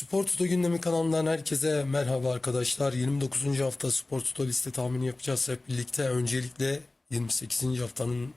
Spor Toto gündemi kanalından herkese merhaba arkadaşlar. 29. hafta Spor Toto liste tahmini yapacağız hep birlikte. Öncelikle 28. haftanın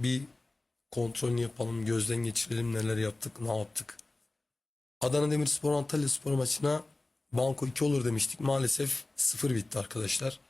bir kontrolünü yapalım, gözden geçirelim neler yaptık, ne yaptık. Adana Demirspor Antalya Spor maçına Banko 2 olur demiştik. Maalesef 0 bitti arkadaşlar.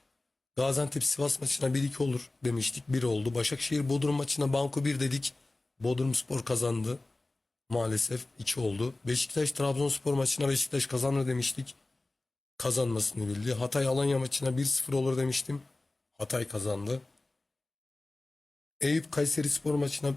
Gaziantep Sivas maçına 1-2 olur demiştik. 1 oldu. Başakşehir Bodrum maçına Banko 1 dedik. Bodrum Spor kazandı. Maalesef 2 oldu. Beşiktaş Trabzonspor maçına Beşiktaş kazanır demiştik. Kazanmasını bildi. Hatay Alanya maçına 1-0 olur demiştim. Hatay kazandı. Eyüp Kayseri Spor maçına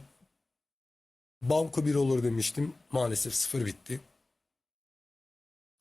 Banko 1 olur demiştim. Maalesef 0 bitti.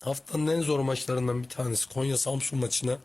Haftanın en zor maçlarından bir tanesi Konya Samsun maçına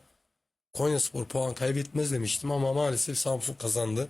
Konya Spor puan kaybetmez demiştim ama maalesef Samsun kazandı.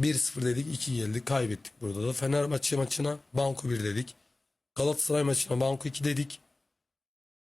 1-0 dedik 2 geldi kaybettik burada da. Fenerbahçe maçına Banko 1 dedik. Galatasaray maçına Banko 2 dedik.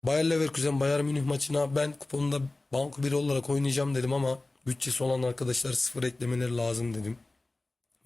Bayer Leverkusen Bayern Münih maçına ben kuponunda Banko 1 olarak oynayacağım dedim ama bütçesi olan arkadaşlar 0 eklemeleri lazım dedim.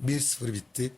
1-0 bitti.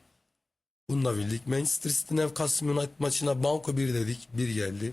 Bunu da bildik. Manchester City Newcastle United maçına Banko 1 dedik. 1 geldi.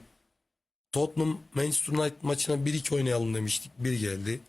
Tottenham Manchester United maçına 1-2 oynayalım demiştik. 1 geldi.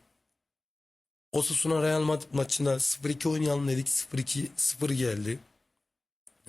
Osasuna Real Madrid maçına 0-2 oynayalım dedik. 0-2 0 geldi.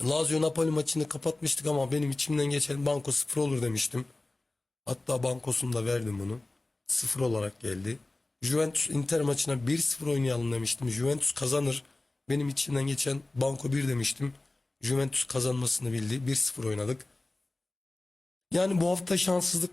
Lazio Napoli maçını kapatmıştık ama benim içimden geçen banko 0 olur demiştim. Hatta bankosunu da verdim bunu. 0 olarak geldi. Juventus Inter maçına 1-0 oynayalım demiştim. Juventus kazanır. Benim içimden geçen banko 1 demiştim. Juventus kazanmasını bildi. 1-0 oynadık. Yani bu hafta şanssızlık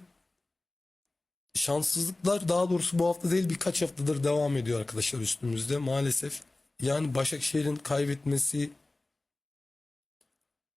şanssızlıklar daha doğrusu bu hafta değil birkaç haftadır devam ediyor arkadaşlar üstümüzde maalesef. Yani Başakşehir'in kaybetmesi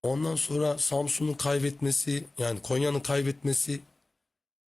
ondan sonra Samsun'un kaybetmesi yani Konya'nın kaybetmesi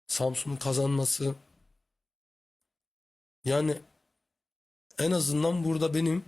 Samsun'un kazanması yani en azından burada benim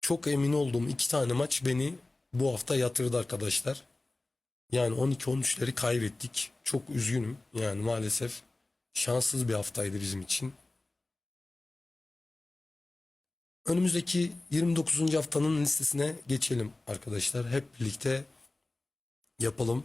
çok emin olduğum iki tane maç beni bu hafta yatırdı arkadaşlar. Yani 12-13'leri kaybettik. Çok üzgünüm. Yani maalesef şanssız bir haftaydı bizim için. Önümüzdeki 29. haftanın listesine geçelim arkadaşlar. Hep birlikte yapalım.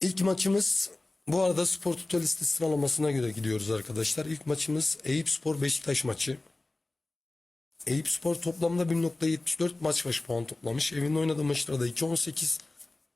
İlk maçımız bu arada Spor Toto listesi sıralamasına göre gidiyoruz arkadaşlar. İlk maçımız Eyüp Spor Beşiktaş maçı. Eyüp Spor toplamda 1.74 maç başı puan toplamış. Evinde oynadığı maçlarda 2.18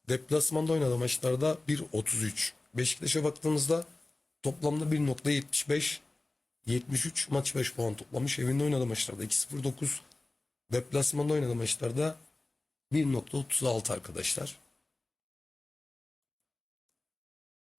Deplasmanda oynadığı maçlarda 1.33. Beşiktaş'a baktığımızda toplamda 1.75 73 maç 5 puan toplamış. Evinde oynadığı maçlarda 2.09. Deplasmanda oynadığı maçlarda 1.36 arkadaşlar.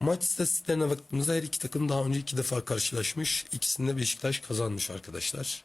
Maç istatistiklerine baktığımızda her iki takım daha önce iki defa karşılaşmış. İkisinde Beşiktaş kazanmış arkadaşlar.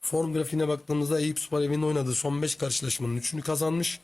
Form grafiğine baktığımızda Eyüp Spor evinde oynadığı son 5 karşılaşmanın 3'ünü kazanmış.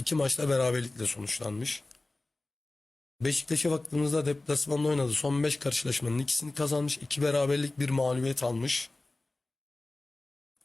İki maçta beraberlikle sonuçlanmış. Beşiktaş'a baktığımızda deplasmanda oynadı. Son 5 karşılaşmanın ikisini kazanmış. 2 beraberlik bir mağlubiyet almış.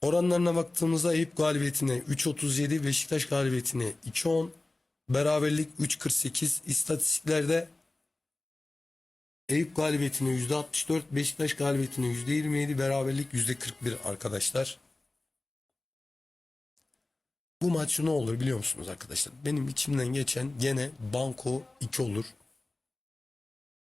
Oranlarına baktığımızda Eyüp galibiyetine 3.37, Beşiktaş galibiyetine 2.10, beraberlik 3.48. İstatistiklerde Eyüp galibiyetine %64, Beşiktaş galibiyetine %27, beraberlik %41 arkadaşlar. Bu maç ne olur biliyor musunuz arkadaşlar? Benim içimden geçen gene Banko 2 olur.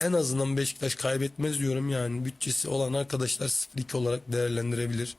En azından Beşiktaş kaybetmez diyorum yani bütçesi olan arkadaşlar 0-2 olarak değerlendirebilir.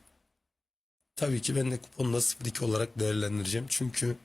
Tabii ki ben de kuponu da 0-2 olarak değerlendireceğim. Çünkü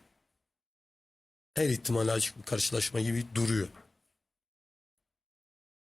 her ihtimale açık bir karşılaşma gibi duruyor.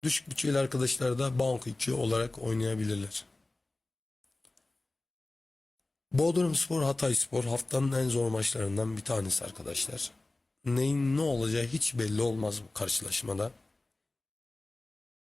Düşük bütçeli arkadaşlar da Banko 2 olarak oynayabilirler. Bodrumspor Hatayspor haftanın en zor maçlarından bir tanesi arkadaşlar. Neyin ne olacağı hiç belli olmaz bu karşılaşmada.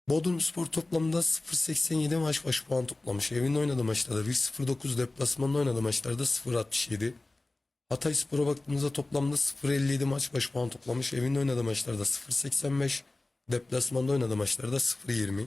Bodrumspor toplamda 0.87 maç başı puan toplamış. Evinde oynadığı maçlarda 1.09 deplasmanda oynadığı maçlarda 0.67. Hatayspor'a baktığımızda toplamda 0.57 maç başı puan toplamış. Evinde oynadığı maçlarda 0.85 deplasmanda oynadığı maçlarda 0.20.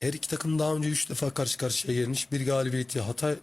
Her iki takım daha önce 3 defa karşı karşıya gelmiş. Bir galibiyeti Hatay,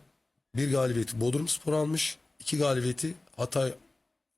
bir galibiyeti Bodrumspor almış. iki galibiyeti Hatay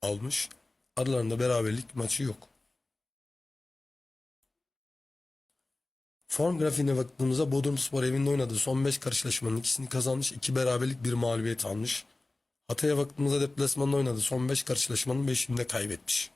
almış. Aralarında beraberlik maçı yok. Form grafiğine baktığımızda Bodrumspor evinde oynadığı son 5 karşılaşmanın ikisini kazanmış. iki beraberlik bir mağlubiyet almış. Hatay'a baktığımızda deplasmanda oynadı. Son 5 karşılaşmanın 5'inde kaybetmiş.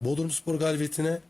Bodrumspor galibiyetine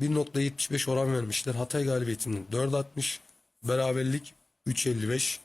1.75 oran vermişler. Hatay galibiyetinin 4.60. Beraberlik 3.55.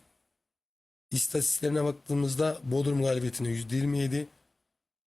İstatistiklerine baktığımızda Bodrum galibiyetine %27.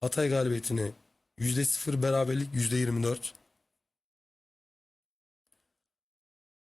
Hatay galibiyetine %0 beraberlik %24.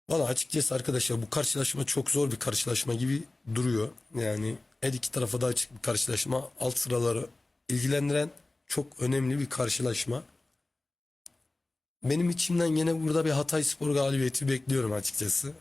Valla açıkçası arkadaşlar bu karşılaşma çok zor bir karşılaşma gibi duruyor. Yani her iki tarafa da açık bir karşılaşma. Alt sıraları ilgilendiren çok önemli bir karşılaşma. Benim içimden yine burada bir Hatay Spor galibiyeti bekliyorum açıkçası.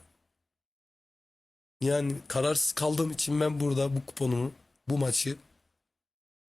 Yani kararsız kaldığım için ben burada bu kuponumu, bu maçı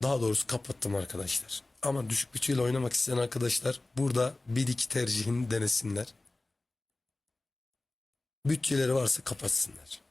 daha doğrusu kapattım arkadaşlar. Ama düşük bütçeyle oynamak isteyen arkadaşlar burada 1-2 tercihini denesinler. Bütçeleri varsa kapatsınlar.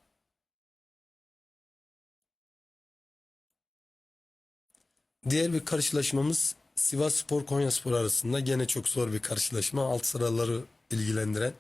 Diğer bir karşılaşmamız Sivas Spor Konya Spor arasında gene çok zor bir karşılaşma. Alt sıraları ilgilendiren.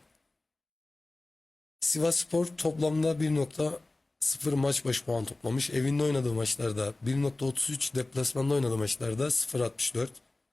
Sivas Spor toplamda 1.0 maç başı puan toplamış. Evinde oynadığı maçlarda 1.33, deplasmanda oynadığı maçlarda 0.64.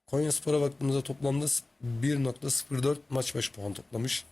Konya Spor'a baktığımızda toplamda 1.04 maç başı puan toplamış.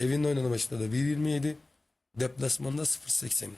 Evinde oynadığı maçlarda 1.27, deplasmanda 0.83.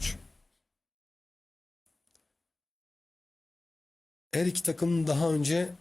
Her iki takım daha önce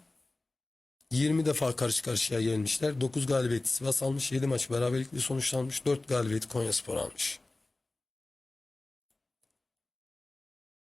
20 defa karşı karşıya gelmişler. 9 galibiyeti Sivas almış, 7 maç beraberlikle sonuçlanmış, 4 galibiyeti Konyaspor almış.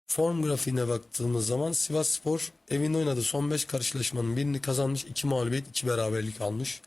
Form grafiğine baktığımız zaman Sivas Spor evinde oynadığı son 5 karşılaşmanın birini kazanmış, 2 mağlubiyet, 2 beraberlik almış.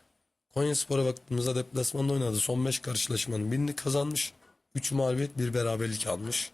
Konyaspor'a baktığımızda deplasmanda oynadığı son 5 karşılaşmanın birini kazanmış, 3 mağlubiyet, 1 beraberlik almış.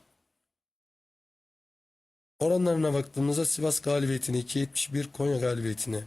Oranlarına baktığımızda Sivas galibiyetini 2.71, Konya galibiyetini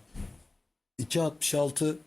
2.66,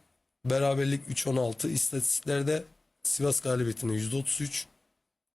beraberlik 3.16. İstatistiklerde Sivas galibiyetine %33,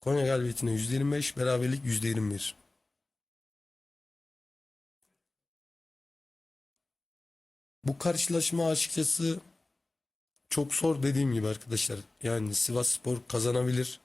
Konya galibiyetine %25, beraberlik %21. Bu karşılaşma açıkçası çok zor dediğim gibi arkadaşlar. Yani Sivas Spor kazanabilir.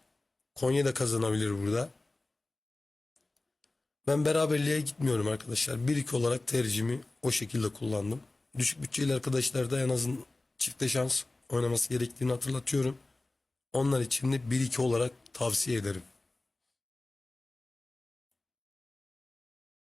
Konya da kazanabilir burada. Ben beraberliğe gitmiyorum arkadaşlar. 1-2 olarak tercihimi o şekilde kullandım. Düşük bütçeli arkadaşlar da en azın çifte şans oynaması gerektiğini hatırlatıyorum. Onlar için de 1-2 olarak tavsiye ederim.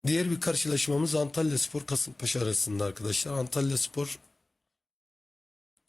Diğer bir karşılaşmamız Antalya Spor Kasımpaşa arasında arkadaşlar. Antalya Spor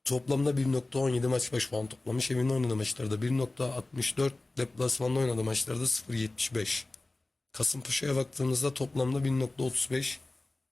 toplamda 1.17 maç başı puan toplamış. Evinde oynadığı maçlarda 1.64, deplasmanda oynadığı maçlarda 0.75. Kasımpaşa'ya baktığımızda toplamda 1.35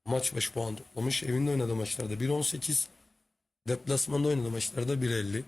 maç başı puan toplamış. Evinde oynadığı maçlarda 1.18, deplasmanda oynadığı maçlarda 1.50.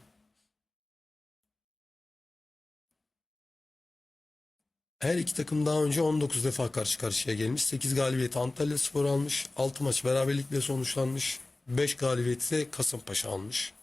Her iki takım daha önce 19 defa karşı karşıya gelmiş. 8 galibiyeti Antalya Spor almış. 6 maç beraberlikle sonuçlanmış. 5 galibiyeti ise Kasımpaşa almış.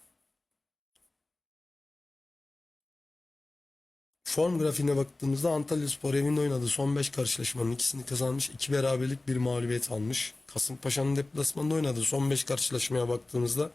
Form grafiğine baktığımızda Antalya Spor evinde oynadığı son 5 karşılaşmanın ikisini kazanmış. 2 beraberlik 1 mağlubiyet almış. Kasımpaşa'nın deplasmanda oynadığı son 5 karşılaşmaya baktığımızda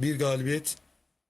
1 galibiyet,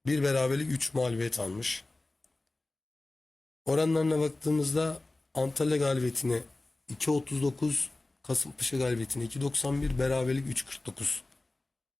1 beraberlik 3 mağlubiyet almış. Oranlarına baktığımızda Antalya galibiyetine 2.39, Kasımpaşa galibiyetine 2.91, beraberlik 3.49.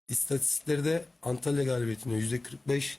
İstatistiklerde Antalya galibiyetine %45,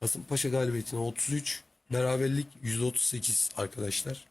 Kasımpaşa galibiyetine 33, beraberlik %38 arkadaşlar.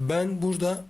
Ben burada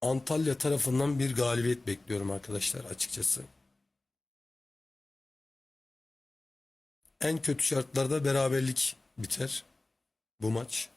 Antalya tarafından bir galibiyet bekliyorum arkadaşlar açıkçası. En kötü şartlarda beraberlik biter bu maç.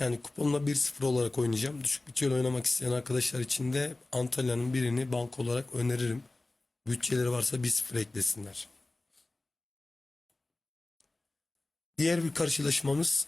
Yani kuponla 1-0 olarak oynayacağım. Düşük bütçeyle oynamak isteyen arkadaşlar için de Antalya'nın birini bank olarak öneririm. Bütçeleri varsa 1-0 eklesinler. Diğer bir karşılaşmamız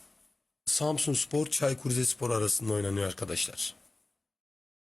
Samsun Spor Çaykur Rizespor arasında oynanıyor arkadaşlar.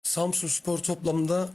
Samsun Spor toplamda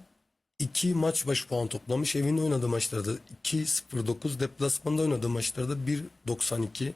2 maç başı puan toplamış. Evinde oynadığı maçlarda 2.09, deplasmanda oynadığı maçlarda 1.92.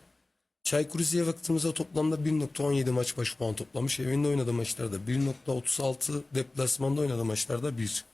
Çaykur Rize'ye baktığımızda toplamda 1.17 maç başı puan toplamış. Evinde oynadığı maçlarda 1.36, deplasmanda oynadığı maçlarda 1.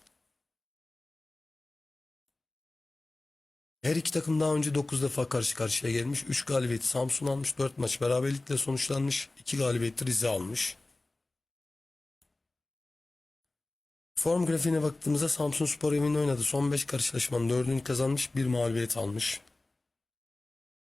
Her iki takım daha önce 9 defa karşı karşıya gelmiş. 3 galibiyeti Samsun almış. 4 maç beraberlikle sonuçlanmış. 2 galibiyeti Rize almış. Form grafiğine baktığımızda Samsun Spor evinde oynadı. Son 5 karşılaşmanın 4'ünü kazanmış. 1 mağlubiyet almış.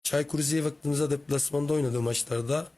Çaykur Rize'ye baktığımızda deplasmanda oynadığı maçlarda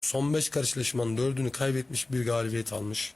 son 5 karşılaşmanın 4'ünü kaybetmiş. 1 galibiyet almış.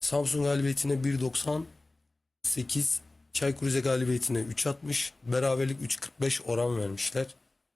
Samsun galibiyetine 1.98 Çaykur Rize galibiyetine 3.60 beraberlik 3.45 oran vermişler.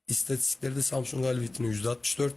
İstatistikleri de Samsun galibiyetine %64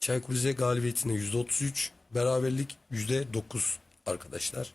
Çaykur Rize galibiyetine %33 beraberlik %9 arkadaşlar.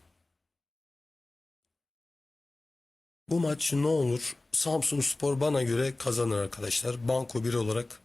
Bu maç ne olur? Samsun Spor bana göre kazanır arkadaşlar. Banko 1 olarak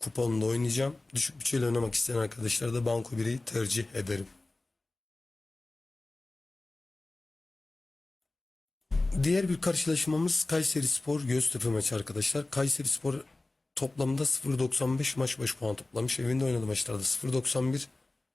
kuponunda oynayacağım. Düşük bütçeyle oynamak isteyen arkadaşlar da Banko 1'i tercih ederim. Diğer bir karşılaşmamız Kayseri Spor Göztepe maçı arkadaşlar. Kayseri Spor toplamda 0.95 maç başı puan toplamış. Evinde oynadığı maçlarda 0.91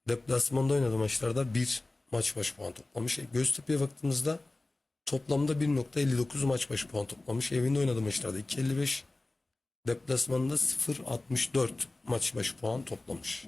deplasmanda oynadığı maçlarda 1 maç başı puan toplamış. E, Göztepe'ye baktığımızda toplamda 1.59 maç başı puan toplamış. Evinde oynadığı maçlarda 2.55 deplasmanda 0.64 maç başı puan toplamış.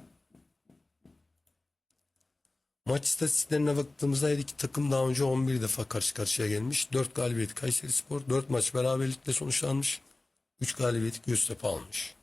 Maç istatistiklerine baktığımızda her iki takım daha önce 11 defa karşı karşıya gelmiş. 4 galibiyet Kayseri Spor, 4 maç beraberlikle sonuçlanmış. 3 galibiyet Göztepe almış.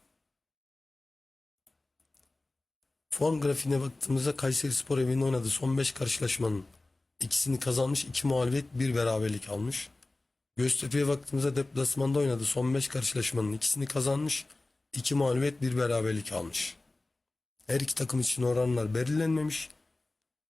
Form grafiğine baktığımızda Kayseri Spor evinde oynadığı son 5 karşılaşmanın ikisini kazanmış, 2 mağlubiyet, 1 beraberlik almış. Göztepe'ye baktığımızda deplasmanda oynadığı son 5 karşılaşmanın ikisini kazanmış, 2 mağlubiyet, 1 beraberlik almış. Her iki takım için oranlar belirlenmemiş.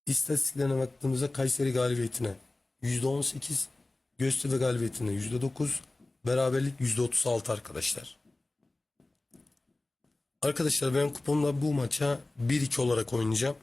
İstatistiklerine baktığımızda Kayseri galibiyetine %18, Göztepe galibiyetine %9, beraberlik %36 arkadaşlar. Arkadaşlar ben kuponla bu maça 1-2 olarak oynayacağım.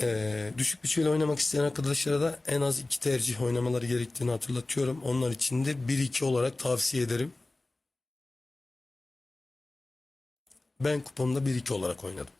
Ee, düşük bütçeyle oynamak isteyen arkadaşlara da en az 2 tercih oynamaları gerektiğini hatırlatıyorum. Onlar için de 1-2 olarak tavsiye ederim. Ben kuponda 1-2 olarak oynadım.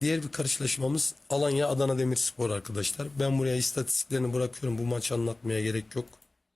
Diğer bir karşılaşmamız Alanya Adana Demirspor arkadaşlar. Ben buraya istatistiklerini bırakıyorum. Bu maçı anlatmaya gerek yok.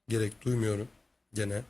Gerek duymuyorum gene.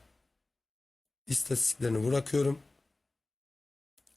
İstatistiklerini bırakıyorum.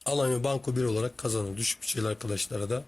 Alanya Banko 1 olarak kazanır. Düşük bütçeli arkadaşlara da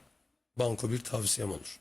Banko 1 tavsiyem olur.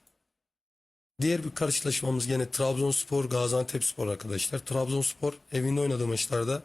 Diğer bir karşılaşmamız gene Trabzonspor Gaziantepspor arkadaşlar. Trabzonspor evinde oynadığı maçlarda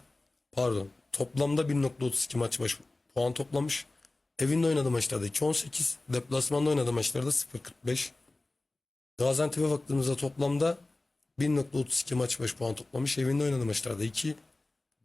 pardon toplamda 1.32 maç başı puan toplamış. Evinde oynadığı maçlarda 2.18, deplasmanda oynadığı maçlarda 0.45. Gaziantep'e baktığımızda toplamda 1.32 maç başı puan toplamış. Evinde oynadığı maçlarda 2,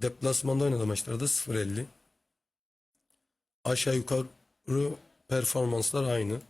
deplasmanda oynadığı maçlarda 0.50. Aşağı yukarı performanslar aynı.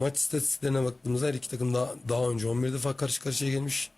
Maç istatistiklerine baktığımızda her iki takım daha, daha önce 11 defa karşı karşıya gelmiş.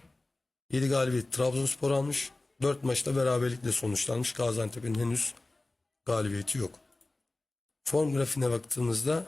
7 galibiyet Trabzonspor almış. 4 maçta beraberlikle sonuçlanmış. Gaziantep'in henüz galibiyeti yok. Form grafiğine baktığımızda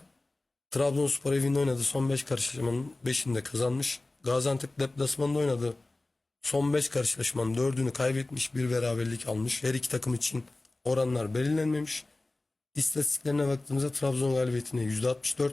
Trabzonspor evinde oynadı. Son 5 karşılaşmanın 5'inde kazanmış. Gaziantep deplasmanda oynadı. Son 5 karşılaşmanın 4'ünü kaybetmiş. Bir beraberlik almış. Her iki takım için oranlar belirlenmemiş. İstatistiklerine baktığımızda Trabzon galibiyetine %64.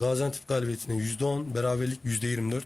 Gaziantep galibiyetine %10. Beraberlik %24.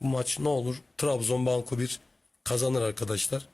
Bu maç ne olur? Trabzon Banko 1 kazanır arkadaşlar.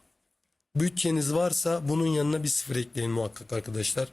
Bütçeniz varsa bunun yanına bir sıfır ekleyin muhakkak arkadaşlar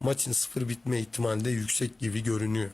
maçın sıfır bitme ihtimali de yüksek gibi görünüyor.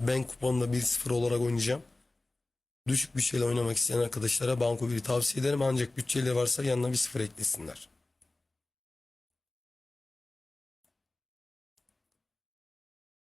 Ben kuponla 1-0 olarak oynayacağım. Düşük bütçeyle oynamak isteyen arkadaşlara Banko 1'i tavsiye ederim ancak bütçeleri varsa yanına bir sıfır eklesinler.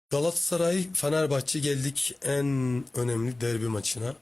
Galatasaray Fenerbahçe geldik en önemli derbi maçına.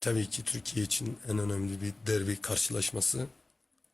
Tabii ki Türkiye için en önemli bir derbi karşılaşması.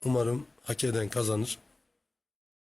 Umarım hak eden kazanır.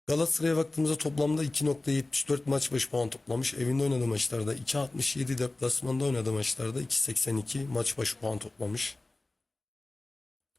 Galatasaray'a baktığımızda toplamda 2.74 maç başı puan toplamış. Evinde oynadığı maçlarda 2.67 deplasmanda oynadığı maçlarda 2.82 maç başı puan toplamış.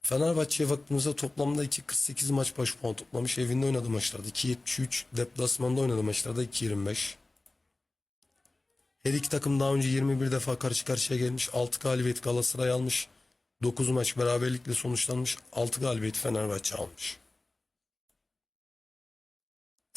Fenerbahçe'ye baktığımızda toplamda 2.48 maç başı puan toplamış. Evinde oynadığı maçlarda 2.73 deplasmanda oynadığı maçlarda 2.25. Her iki takım daha önce 21 defa karşı karşıya gelmiş. 6 galibiyet Galatasaray almış. 9 maç beraberlikle sonuçlanmış. 6 galibiyet Fenerbahçe almış.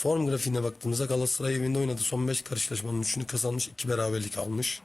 Form grafiğine baktığımızda Galatasaray evinde oynadı. Son 5 karşılaşmanın 3'ünü kazanmış. 2 beraberlik almış.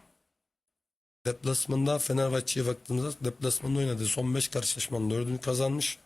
Deplasmanda Fenerbahçe'ye baktığımızda deplasmanda oynadığı son 5 karşılaşmanın 4'ünü kazanmış.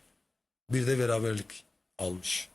Bir de beraberlik almış.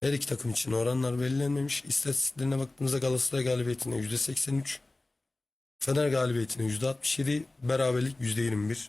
Her iki takım için oranlar belirlenmemiş. İstatistiklerine baktığımızda Galatasaray galibiyetine %83, Fener galibiyetine %67, beraberlik %21.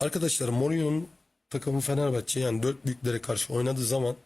Arkadaşlar Mourinho'nun takımı Fenerbahçe yani dört büyüklere karşı oynadığı zaman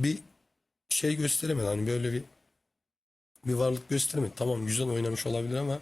bir şey gösteremedi. Hani böyle bir bir varlık gösteremedi. Tamam güzel oynamış olabilir ama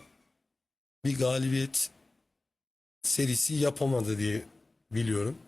bir galibiyet serisi yapamadı diye biliyorum.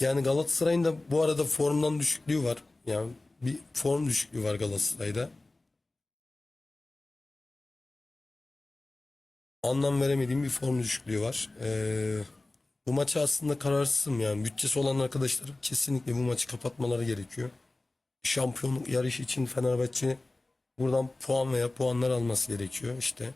Yani Galatasaray'ın da bu arada formdan düşüklüğü var. Yani bir form düşüklüğü var Galatasaray'da. Anlam veremediğim bir form düşüklüğü var. Ee, bu maçı aslında kararsızım yani. Bütçesi olan arkadaşlarım kesinlikle bu maçı kapatmaları gerekiyor. Şampiyonluk yarışı için Fenerbahçe buradan puan veya puanlar alması gerekiyor işte.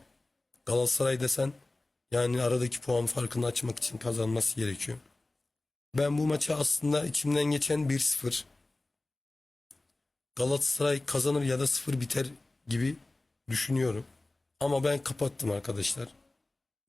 Galatasaray desen yani aradaki puan farkını açmak için kazanması gerekiyor. Ben bu maçı aslında içimden geçen 1-0 Galatasaray kazanır ya da 0 biter gibi düşünüyorum. Ama ben kapattım arkadaşlar.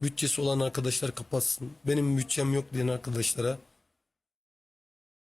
Bütçesi olan arkadaşlar kapatsın. Benim bütçem yok diyen arkadaşlara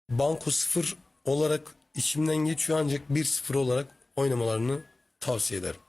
banko 0 olarak içimden geçiyor ancak 1-0 olarak oynamalarını tavsiye ederim.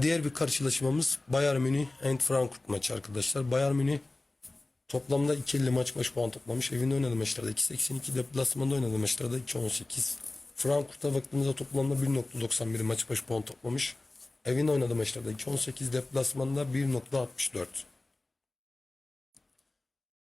Diğer bir karşılaşmamız Bayern Münih and Frankfurt maçı arkadaşlar. Bayern Münih toplamda 2.50 maç baş puan toplamış. Evinde oynadığı maçlarda 2.82 deplasmanda oynadığı maçlarda 2.18. Frankfurt'a baktığımızda toplamda 1.91 maç baş puan toplamış. Evinde oynadığı maçlarda 2.18 deplasmanda 1.64.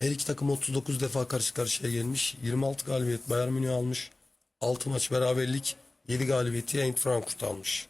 Her iki takım 39 defa karşı karşıya gelmiş. 26 galibiyet Bayern Münih almış. 6 maç beraberlik 7 galibiyeti Eintracht Frankfurt almış.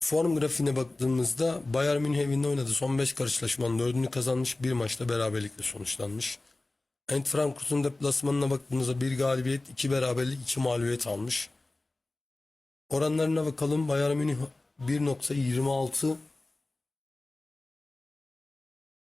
Form grafiğine baktığımızda Bayern Münih evinde oynadı. Son 5 karşılaşmanın 4'ünü kazanmış. Bir maçta beraberlikle sonuçlanmış. Eintracht Frankfurt'un deplasmanına baktığımızda bir galibiyet, iki beraberlik, iki mağlubiyet almış. Oranlarına bakalım. Bayern Münih 1.26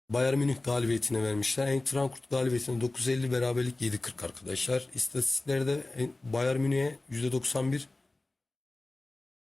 Bayern Münih galibiyetine vermişler. Eintracht galibiyetine 9.50 beraberlik 7.40 arkadaşlar. İstatistiklerde Bayern Münih'e %91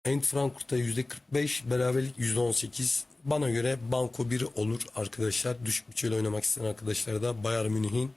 Eintracht Frankfurt'a %45 beraberlik %18 bana göre banko 1 olur arkadaşlar. Düşük bütçeyle oynamak isteyen arkadaşlar da Bayern Münih'in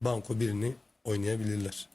banko 1'ini oynayabilirler.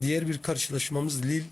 Diğer bir karşılaşmamız Lille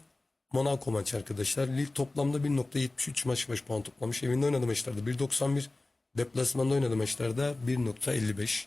Monaco maçı arkadaşlar. Lille toplamda 1.73 maç baş puan toplamış. Evinde oynadığı maçlarda 1.91 Deplasmanda oynadığı maçlarda 1.55.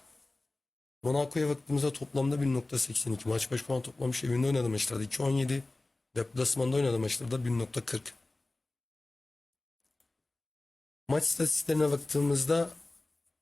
Monaco'ya baktığımızda toplamda 1.82 maç baş puan toplamış. Evinde oynadığı maçlarda 2.17. Deplasmanda oynadığı maçlarda 1.40. Maç istatistiklerine baktığımızda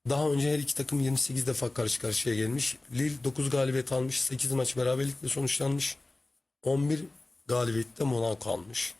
daha önce her iki takım 28 defa karşı karşıya gelmiş. Lille 9 galibiyet almış. 8 maç beraberlikle sonuçlanmış. 11 galibiyette Monaco almış.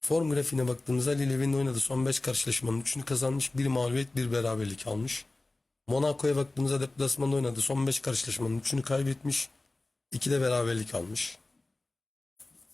Form grafiğine baktığımızda Lille evinde oynadı. Son 5 karşılaşmanın 3'ünü kazanmış. Bir mağlubiyet, bir beraberlik almış. Monaco'ya baktığımızda deplasmanda oynadı. Son 5 karşılaşmanın 3'ünü kaybetmiş. 2 de beraberlik almış.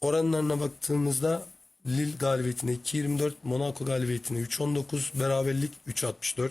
Oranlarına baktığımızda Lille galibiyetine 2.24, Monaco galibiyetine 3.19, beraberlik 3.64.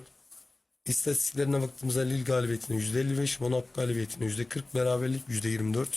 İstatistiklerine baktığımızda Lille galibiyetine %55, Monaco galibiyetine %40, beraberlik %24.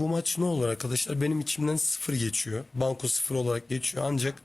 Bu maç ne olur arkadaşlar? Benim içimden sıfır geçiyor. Banko sıfır olarak geçiyor. Ancak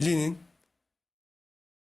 Lille'nin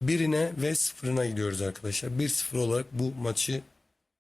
birine ve sıfırına gidiyoruz arkadaşlar. 1-0 olarak bu maçı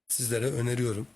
sizlere öneriyorum.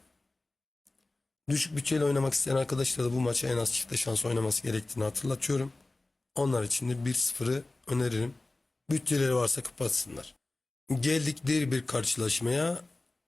Düşük bütçeyle oynamak isteyen arkadaşlar da bu maça en az çifte şans oynaması gerektiğini hatırlatıyorum. Onlar için de 1-0'ı öneririm. Bütçeleri varsa kapatsınlar. Geldik diğer bir karşılaşmaya.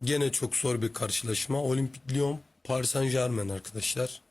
Gene çok zor bir karşılaşma. Olimpik Lyon Paris Saint Germain arkadaşlar.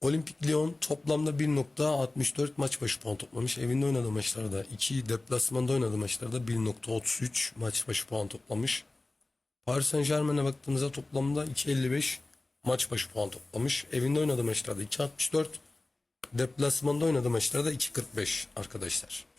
Olimpik Lyon toplamda 1.64 maç başı puan toplamış. Evinde oynadığı maçlarda 2, deplasmanda oynadığı maçlarda 1.33 maç başı puan toplamış. Paris Saint Germain'e baktığımızda toplamda 2.55 maç başı puan toplamış. Evinde oynadığı maçlarda 2.64, deplasmanda oynadığı maçlarda 2.45 arkadaşlar.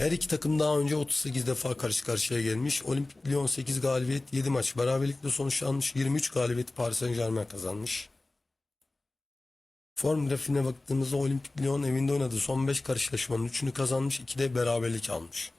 Her iki takım daha önce 38 defa karşı karşıya gelmiş. Olimpik Lyon 8 galibiyet, 7 maç beraberlikle sonuçlanmış. 23 galibiyet Paris Saint Germain kazanmış. Form grafiğine baktığımızda Olimpik Lyon evinde oynadığı son 5 karşılaşmanın 3'ünü kazanmış, 2 de beraberlik almış.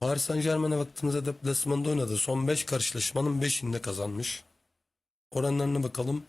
Paris Saint-Germain'e baktığımızda deplasmanda oynadı. Son 5 karşılaşmanın 5'inde kazanmış. Oranlarına bakalım.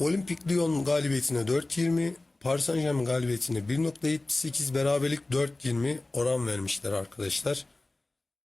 Olimpik Lyon galibiyetine 4.20, Paris Saint-Germain galibiyetine 1.78, beraberlik 4.20 oran vermişler arkadaşlar.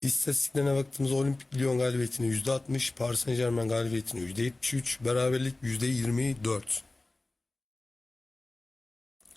İstatistiklerine baktığımızda Olimpik Lyon galibiyetine %60, Paris Saint-Germain galibiyetine %73, beraberlik %24.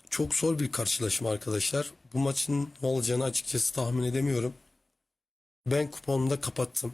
Çok zor bir karşılaşma arkadaşlar. Bu maçın ne olacağını açıkçası tahmin edemiyorum. Ben kuponumu da kapattım.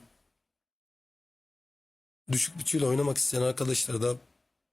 Düşük bütçeyle oynamak isteyen arkadaşlar da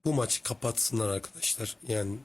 bu maçı kapatsınlar arkadaşlar. Yani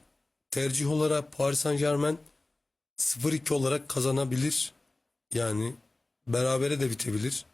tercih olarak Paris Saint-Germain 0-2 olarak kazanabilir. Yani berabere de bitebilir.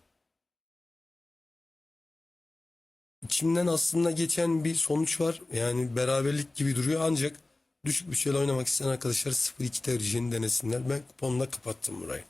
İçimden aslında geçen bir sonuç var. Yani beraberlik gibi duruyor ancak düşük bütçeyle oynamak isteyen arkadaşlar 0-2 tercihini denesinler. Ben kuponla kapattım burayı.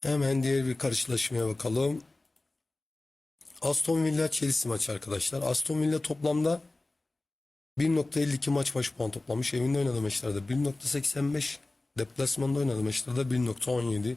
Hemen diğer bir karşılaşmaya bakalım. Aston Villa Chelsea maçı arkadaşlar. Aston Villa toplamda 1.52 maç başı puan toplamış. Evinde oynadığı maçlarda 1.85, deplasmanda oynadığı maçlarda 1.17.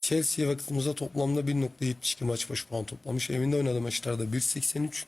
Chelsea'ye baktığımızda toplamda 1.72 maç başı puan toplamış. Evinde oynadığı maçlarda 1.83,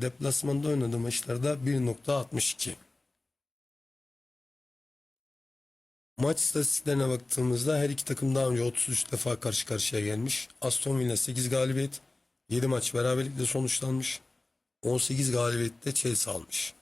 deplasmanda oynadığı maçlarda 1.62. Maç istatistiklerine baktığımızda her iki takım daha önce 33 defa karşı karşıya gelmiş. Aston Villa 8 galibiyet, 7 maç beraberlikle sonuçlanmış. 18 galibiyette Chelsea almış.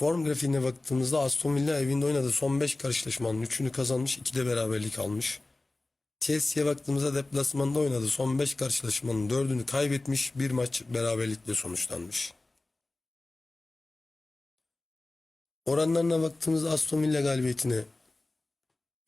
Form grafiğine baktığımızda Aston Villa evinde oynadığı son 5 karşılaşmanın 3'ünü kazanmış, 2 de beraberlik almış. Chelsea'ye baktığımızda deplasmanda oynadığı son 5 karşılaşmanın 4'ünü kaybetmiş, 1 maç beraberlikle sonuçlanmış. Oranlarına baktığımızda Aston Villa galibiyetine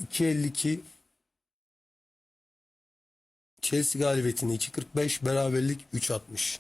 2.52 Chelsea galibiyetine 2.45 beraberlik 3.60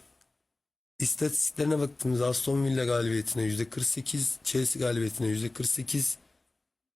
İstatistiklerine baktığımızda Aston Villa galibiyetine %48 Chelsea galibiyetine %48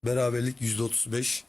beraberlik %35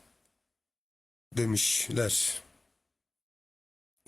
demişler.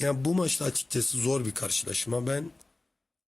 Yani bu maçta açıkçası zor bir karşılaşma. Ben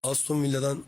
Aston Villa'dan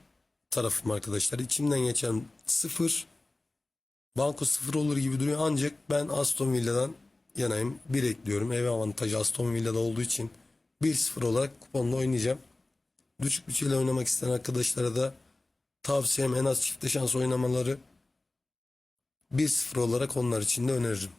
tarafım arkadaşlar. İçimden geçen 0 Banko 0 olur gibi duruyor ancak ben Aston Villa'dan yanayım. 1 ekliyorum. Ev avantajı Aston Villa'da olduğu için 1-0 olarak kuponla oynayacağım. Düşük bütçeyle oynamak isteyen arkadaşlara da tavsiyem en az çifte şans oynamaları 1-0 olarak onlar için de öneririm.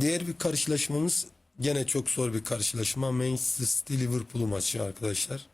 Diğer bir karşılaşmamız gene çok zor bir karşılaşma. Manchester City Liverpool maçı arkadaşlar.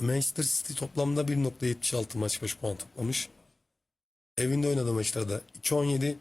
Manchester City toplamda 1.76 maç başı puan toplamış. Evinde oynadığı maçlarda 2.17,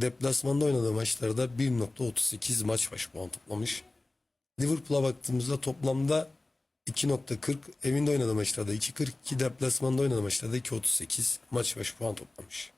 deplasmanda oynadığı maçlarda 1.38 maç başı puan toplamış. Liverpool'a baktığımızda toplamda 2.40, evinde oynadığı maçlarda 2.42, deplasmanda oynadığı maçlarda 2.38 maç başı puan toplamış.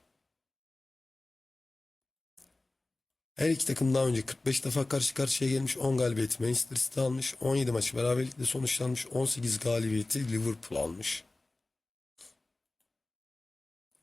Her iki takım daha önce 45 defa karşı karşıya gelmiş. 10 galibiyeti Manchester City almış. 17 maçı beraberlikle sonuçlanmış. 18 galibiyeti Liverpool almış.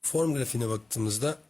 Form grafiğine baktığımızda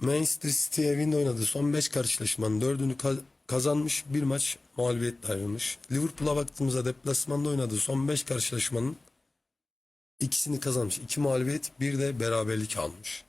Manchester City evinde oynadığı son 5 karşılaşmanın 4'ünü ka- kazanmış. Bir maç mağlubiyetle ayrılmış. Liverpool'a baktığımızda deplasmanda oynadığı son 5 karşılaşmanın ikisini kazanmış. 2 mağlubiyet, bir de beraberlik almış.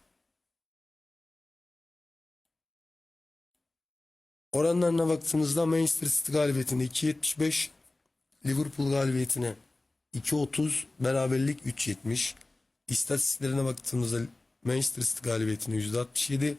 Oranlarına baktığımızda Manchester City galibiyetine 2.75, Liverpool galibiyetine 2.30, beraberlik 3.70. İstatistiklerine baktığımızda Manchester City galibiyetine %67,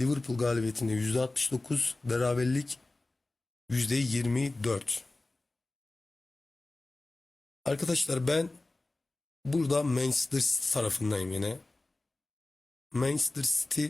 Liverpool galibiyetine %69, beraberlik %24. Arkadaşlar ben burada Manchester City tarafındayım yine. Manchester City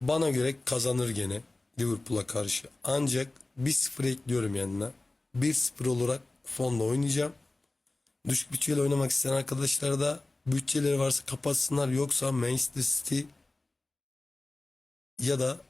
bana göre kazanır gene Liverpool'a karşı. Ancak 1-0 ekliyorum yanına. 1-0 olarak fonla oynayacağım. Düşük bütçeyle oynamak isteyen arkadaşlar da bütçeleri varsa kapatsınlar. Yoksa Manchester City ya da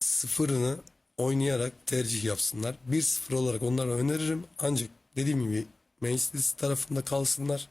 sıfırını oynayarak tercih yapsınlar. 1-0 olarak onlara öneririm. Ancak dediğim gibi Manchester City tarafında kalsınlar.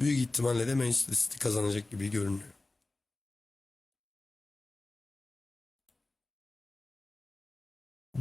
Büyük ihtimalle de Manchester City kazanacak gibi görünüyor.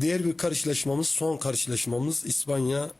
Diğer bir karşılaşmamız, son karşılaşmamız İspanya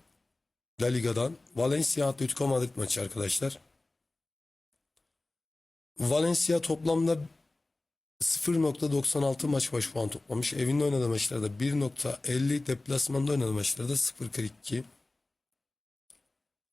La Liga'dan. Valencia Atletico Madrid maçı arkadaşlar. Valencia toplamda 0.96 maç başı puan toplamış. Evinde oynadığı maçlarda 1.50, deplasmanda oynadığı maçlarda 0.42.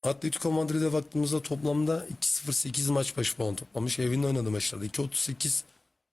Atletico Madrid'e baktığımızda toplamda 2.08 maç başı puan toplamış. Evinde oynadığı maçlarda 2.38,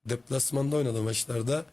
deplasmanda oynadığı maçlarda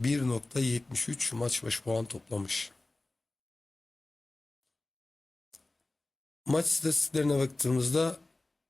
1.73 maç başı puan toplamış. Maç istatistiklerine baktığımızda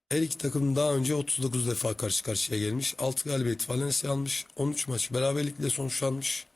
her iki takım daha önce 39 defa karşı karşıya gelmiş. 6 galibiyet Valencia almış. 13 maç beraberlikle sonuçlanmış.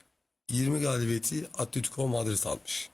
20 galibiyeti Atletico Madrid almış.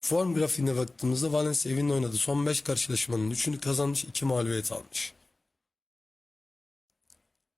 Form grafiğine baktığımızda Valencia evinde oynadığı son 5 karşılaşmanın 3'ünü kazanmış, 2 mağlubiyet almış.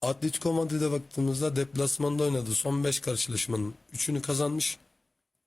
Atletico Madrid'e baktığımızda deplasmanda oynadığı son 5 karşılaşmanın 3'ünü kazanmış,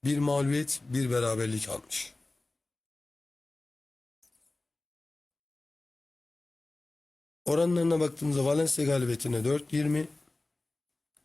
1 mağlubiyet, 1 beraberlik almış. Oranlarına baktığımızda Valencia galibiyetine 4.20,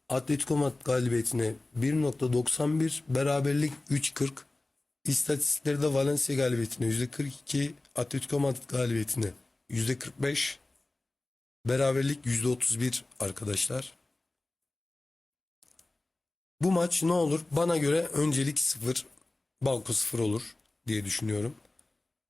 Atletico Madrid galibiyetine 1.91, beraberlik 3.40. İstatistiklerde Valencia galibiyetine %42, Atletico Madrid galibiyetine %45, beraberlik %31 arkadaşlar. Bu maç ne olur? Bana göre öncelik 0, banko 0 olur diye düşünüyorum.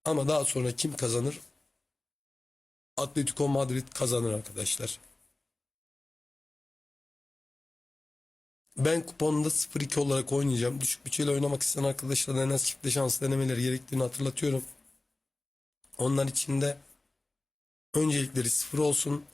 Ama daha sonra kim kazanır? Atletico Madrid kazanır arkadaşlar. Ben kuponda 0-2 olarak oynayacağım. Düşük bütçeyle oynamak isteyen arkadaşlara en az çifte şans denemeleri gerektiğini hatırlatıyorum. Onlar için de öncelikleri 0 olsun.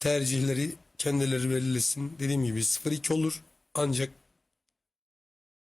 Tercihleri kendileri belirlesin. Dediğim gibi 0-2 olur. Ancak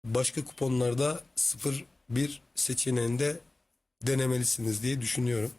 başka kuponlarda 0-1 seçeneğinde denemelisiniz diye düşünüyorum.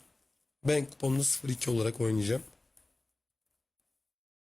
Ben kuponda 0-2 olarak oynayacağım.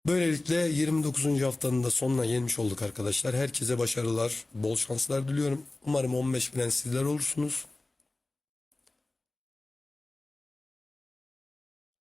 Böylelikle 29. haftanın da sonuna gelmiş olduk arkadaşlar. Herkese başarılar, bol şanslar diliyorum. Umarım 15 bilen sizler olursunuz.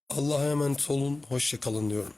Allah'a emanet olun, hoşça kalın diyorum.